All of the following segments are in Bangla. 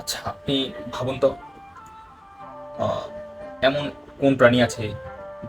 আচ্ছা আপনি ভাবুন তো এমন কোন প্রাণী আছে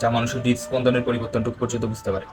যা মানুষের হৃদস্পন্দনের পরিবর্তনটুকু পর্যন্ত বুঝতে পারে?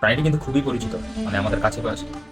প্রাণীটি কিন্তু খুবই পরিচিত মানে আমাদের কাছে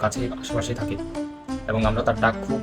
কাছে আশেপাশে থাকে এবং আমরা তার ডাক খুব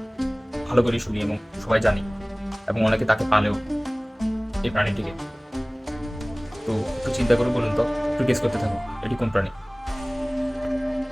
ভালো করে শুনি এবং সবাই জানি এবং অনেকে তাকে পালেও এই প্রাণীটিকে। তো একটু চিন্তা করে বলুন তো, একটু গেস করতে থাকুন, এটি কোন প্রাণী?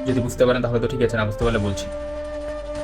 যদি বুঝতে পারেন তাহলে তো ঠিক আছে, না বুঝতে পারলে বলছি।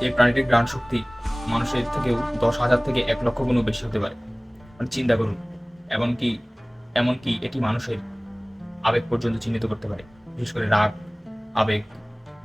এই প্রাণীটির গ্রাণ শক্তি মানুষের থেকেও দশ হাজার থেকে এক লক্ষ গুণও বেশি হতে পারে। মানে চিন্তা করুন, এমনকি এমনকি এটি মানুষের আবেগ পর্যন্ত চিহ্নিত করতে পারে। বিশেষ করে রাগ, আবেগ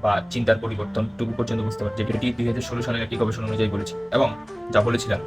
বা চিন্তার পরিবর্তনটুকু পর্যন্ত বুঝতে পারে, যেটি দুই হাজার ষোলো সালের একটি গবেষণা অনুযায়ী বলেছি। এবং যা বলেছিলাম,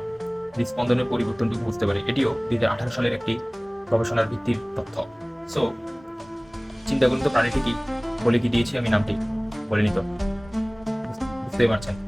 হৃদস্পন্দনের পরিবর্তনটুকু বুঝতে পারে, এটিও দুই হাজার আঠারো সালের একটি গবেষণার ভিত্তির তথ্য। সো চিন্তা করুন তো, প্রাণীটি কি বলে কি দিয়েছি? আমি নামটি বলিনি তো। বুঝতেই পারছেন।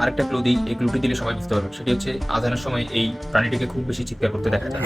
আরেকটা ক্লু দিই, এই ক্লুটি দিলে সবাই বুঝতে পারবে। সেটি হচ্ছে, আজানের সময় এই প্রাণীটিকে খুব বেশি চিৎকার করতে দেখা যায়।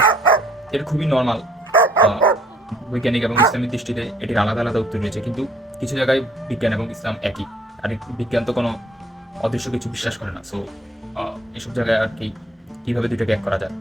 এটা খুবই নর্মাল বৈজ্ঞানিক এবং ইসলামের দৃষ্টিতে এটির আলাদা আলাদা উত্তর রয়েছে। কিন্তু কিছু জায়গায় বিজ্ঞান এবং ইসলাম একই। আর বিজ্ঞান তো কোনো অদৃশ্য কিছু বিশ্বাস করে না। সো এসব জায়গায় আর কি, কীভাবে দুইটাকে এক করা যায়?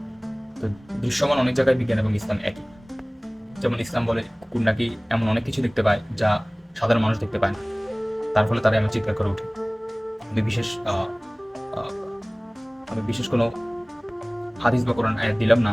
তো দৃশ্যমান অনেক জায়গায় বিজ্ঞান এবং ইসলাম একই। যেমন ইসলাম বলে, কুকুর নাকি এমন অনেক কিছু দেখতে পায় যা সাধারণ মানুষ দেখতে পায় না। তার ফলে তারা এমন চিৎকার করে ওঠে। বিশেষ আমি বিশেষ কোনো হাদিস বা কোরআন আয়াত দিলাম না।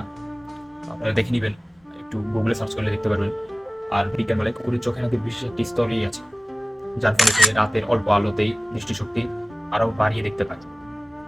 আপনারা দেখে নেবেন, একটু গুগলে সার্চ করলে দেখতে পারবেন। আর বিজ্ঞান বলে কুকুরের চোখে নাকি বিশেষ একটি স্তরই আছে, যার ফলে সে রাতের অল্প আলোতেই দৃষ্টিশক্তি আরও বাড়িয়ে দেখতে পায়।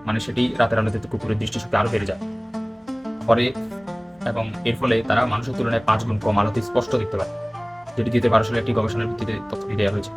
মানে সেটি রাতের আলোতে কুকুরের দৃষ্টিশক্তি আরও বেড়ে যায়। পরে এবং এর ফলে তারা মানুষের তুলনায় পাঁচ গুণ কম আলোতে স্পষ্ট দেখতে পায়, যেটি দিতে বারো সালে একটি গবেষণার ভিত্তিতে তথ্যটি দেওয়া হয়েছে।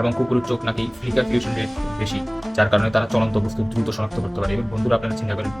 এবং কুকুরের চোখ নাকি ফ্লিকার ফিউশন রেট বেশি যার কারণে তারা চলন্ত বস্তু দ্রুত শনাক্ত করতে পারে। এবং বন্ধুরা আপনারা চিন্তা করেন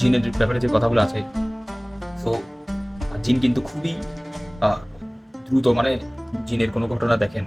জিনের ব্যাপারে যে কথাগুলো আছে সো জিন কিন্তু খুবই দ্রুত মানে জিনের কোনো ঘটনা দেখেন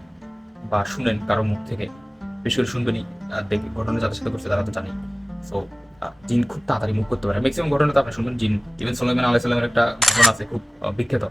বা শুনেন কারও মুখ থেকে। বেশি করে শুনবেনই আহ, দেখে ঘটনা যাদের সাথে করছে তারা তো জানি সো জিন খুব তাড়াতাড়ি মুখ করতে পারে। ম্যাক্সিমাম ঘটনা তো আপনি শুনবেন জিন ইভেন সোলাইমান আলাহ সাল্লামের একটা ঘটনা আছে খুব বিখ্যাত।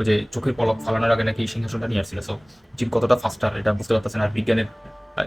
ওই যে চোখের পলক ফালানোর আগে নাকি সিংহাসনটা নিয়ে আসছিল। সো জিন কতটা ফাস্টার এটা বুঝতে পারতেছেন। আর বিজ্ঞানের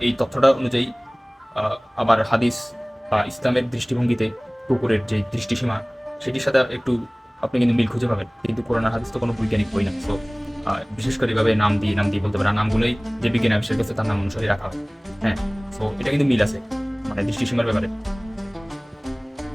এই তথ্যটা অনুযায়ী আবার হাদিস বা ইসলামের দৃষ্টিভঙ্গিতে কুকুরের যে দৃষ্টিসীমা, সেটির সাথে একটু আপনি কিন্তু মিল খুঁজে পাবেন। কিন্তু কোরআন হাদিস তো কোনো বৈজ্ঞানিক বই না। সো বিশেষ করে এভাবে নাম দিয়ে নাম দিয়ে বলতে পারে নামগুলোই যে বিজ্ঞান আবিষ্কার করছে, তার নাম অনুসারে রাখা হয়। হ্যাঁ সো এটা কিন্তু মিল আছে মানে দৃষ্টিসীমার ব্যাপারে।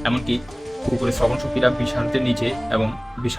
এমনকি কুকুরের শ্রবণ শক্তিটা বিশ নিচে এবং বিশ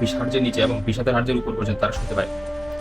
বিশ নিচে এবং হার্জের উপর পর্যন্ত তারা শুনতে পারে।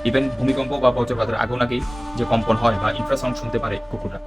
ইভেন ভূমিকম্প বা বজ্রপাতের আগেও নাকি যে কম্পন হয় বা ইনফ্রাসাউন্ড শুনতে পারে কুকুররা।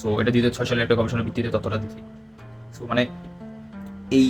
সো এটা দুই ছয় সালের একটা গবেষণার ভিত্তিতে ততটা দিচ্ছি। সো মানে এই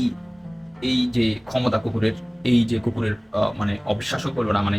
এই যে ক্ষমতা কুকুরের, এই যে কুকুরের মানে অবিশ্বাস্য বলব না মানে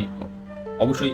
অবশ্যই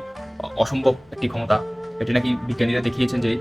অসম্ভব একটি ক্ষমতা। এটি নাকি বিজ্ঞানীরা দেখিয়েছেন যে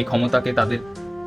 এই ক্ষমতাকে তাদের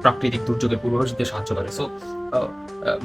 প্রাকৃতিক দুর্যোগের পূর্বাভাস দিতে সাহায্য করে। সো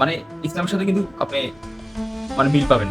মানে ইসলামের সাথে কিন্তু আপনি মানে মিল পাবেন।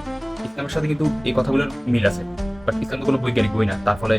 ইসলামের সাথে কিন্তু এই কথাগুলোর মিল আছে বাট ইসলাম তো কোনো বৈজ্ঞানিক বই না, তার ফলে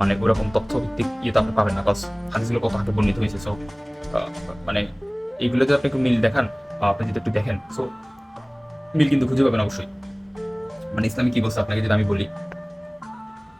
মানে ওরকম তথ্য ভিত্তিক ইয়ে তো আপনি পাবেন না কজ হাদিসগুলো কত হাতে বর্ণিত হয়েছে সো মানে এইগুলোতে আপনি একটু মিল দেখান আপনি যদি একটু দেখেন সো মিল কিন্তু খুঁজে পাবেন অবশ্যই। মানে ইসলামে কি বলছে আপনাকে যদি আমি বলি,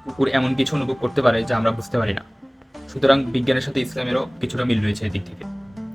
কুকুর এমন কিছু অনুভব করতে পারে যা আমরা বুঝতে পারি না। সুতরাং বিজ্ঞানের সাথে ইসলামেরও কিছুটা মিল রয়েছে এদিক থেকে।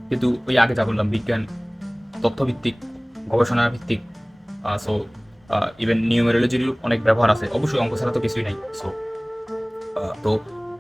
কিন্তু ওই আগে যা বললাম, বিজ্ঞান, তথ্যভিত্তিক গবেষণা ভিত্তিক সো ইভেন নিউমেরোলজির অনেক ব্যবহার আছে। অবশ্যই অঙ্ক ছাড়া তো কিছুই নাই সো তো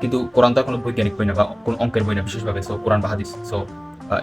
কিন্তু কোরআন তো কোনো বৈজ্ঞানিক বই না বা কোনো অঙ্কের বই না বিশেষভাবে সো কোরআন বা হাদিস সো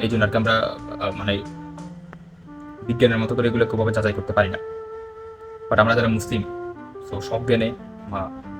এই জন্য আর কি আমরা মানে বিজ্ঞানের মতো করে এগুলো খুবভাবে যাচাই করতে পারি না। বাট আমরা যারা মুসলিম সো সব জ্ঞানে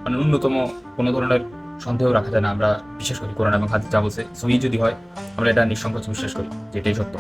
মানে ন্যূনতম কোনো ধরনের সন্দেহ রাখা যায় না। আমরা বিশ্বাস করি কোরআন এবং হাদিস যা বলছে সো সহি যদি হয়, আমরা এটা নিঃসংকোচ বিশ্বাস করি যে এটাই সত্য।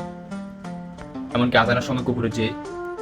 এমনকি আজানের সময় কুকুরের যে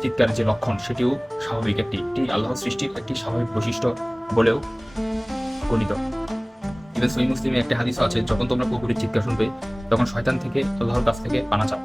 চিৎকারের যে লক্ষণ, সেটিও স্বাভাবিক একটি এটি আল্লাহর সৃষ্টির একটি স্বাভাবিক বৈশিষ্ট্য বলেও গণিত ইভেন সহি মুসলিমে একটা হাদিস আছে, যখন তোমরা কুকুরের চিৎকার শুনবে, তখন শয়তান থেকে, আল্লাহর কাছ থেকে পানা চাও।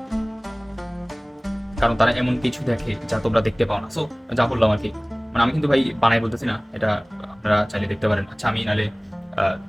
কারণ তারা এমন কিছু দেখে যা তোমরা দেখতে পাও না। সো যা বললাম আর কি। মানে আমি কিন্তু ভাই বানাই বলতেছি না, এটা আপনারা চাইলে দেখতে পারেন। আচ্ছা আমি নালে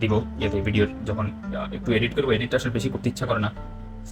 দিব ইয়েতে ভিডিওর যখন একটু এডিট করব এডিটটা আসলে বেশি করতে ইচ্ছা করে না।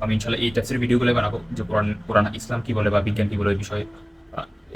আমি ইনশাল্লাহ এই টাইপসের ভিডিওগুলো বানাবো, যে কোরআন কোরআন ইসলাম কি বলে বা বিজ্ঞান কি বলে এই বিষয়ে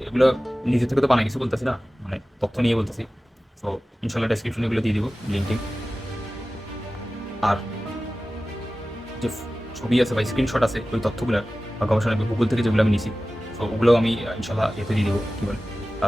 এগুলো নিজে থেকে তো বানাই, কিছু বলতেছি না মানে তথ্য নিয়ে বলতেছি। তো ইনশাল্লাহ ডেসক্রিপশন এগুলো দিয়ে দিব লিঙ্কিং আর যে ছবি আছে বা স্ক্রিনশট আছে, ওই তথ্যগুলো বা গবেষণা গুগল থেকে যেগুলো আমি নিছি তো ওগুলো আমি ইনশাল্লাহ এতে দিয়ে দেবো, কী বলে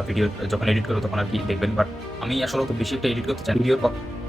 ভিডিও যখন এডিট করব তখন আর কি দেখবেন। বাট আমি আসলে তো বেশি একটা এডিট করতে চাই ভিডিওর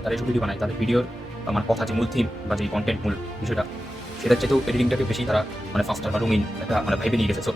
তারা এইসব ভিডিও বানায়, তাদের ভিডিওর আমার কথা, যে মূল থিম বা যে কন্টেন্ট মূল বিষয়টা, সেটার চাইতেও এডিটিংটাকে বেশি তারা মানে ফাস্টার বা রঙিন একটা মানে ভাইবে নিয়ে গেছে। সো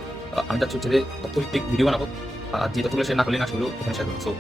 আমি চাচ্ছি হচ্ছে যে তথ্যভিত্তিক ভিডিও বানাবো। আর যে তথ্যগুলো সে না করলে না সেগুলো এখানে শেয়ার করব।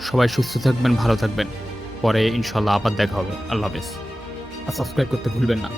সবাই সুস্থ থাকবেন, ভালো থাকবেন। পরে ইনশাল্লাহ আবার দেখা হবে। আল্লাহ হাফেজ। আর সাবস্ক্রাইব করতে ভুলবেন না।